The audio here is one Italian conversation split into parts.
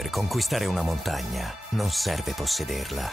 Per conquistare una montagna non serve possederla.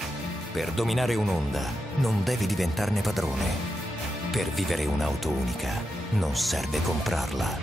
Per dominare un'onda non devi diventarne padrone. Per vivere un'auto unica non serve comprarla.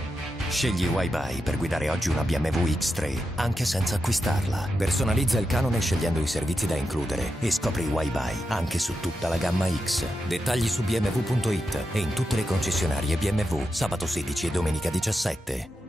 Scegli Y-Buy per guidare oggi una BMW X3 anche senza acquistarla. Personalizza il canone scegliendo i servizi da includere e scopri Y-Buy anche su tutta la gamma X. Dettagli su bmw.it e in tutte le concessionarie BMW sabato 16 e domenica 17.